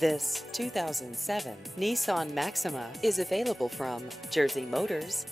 This 2007 Nissan Maxima is available from Jersey Motors.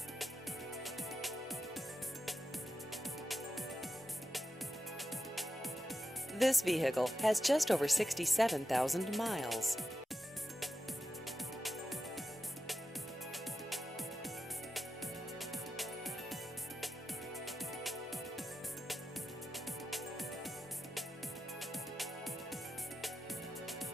This vehicle has just over 67,000 miles.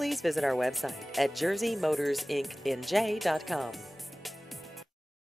Please visit our website at jerseymotorsinc.com.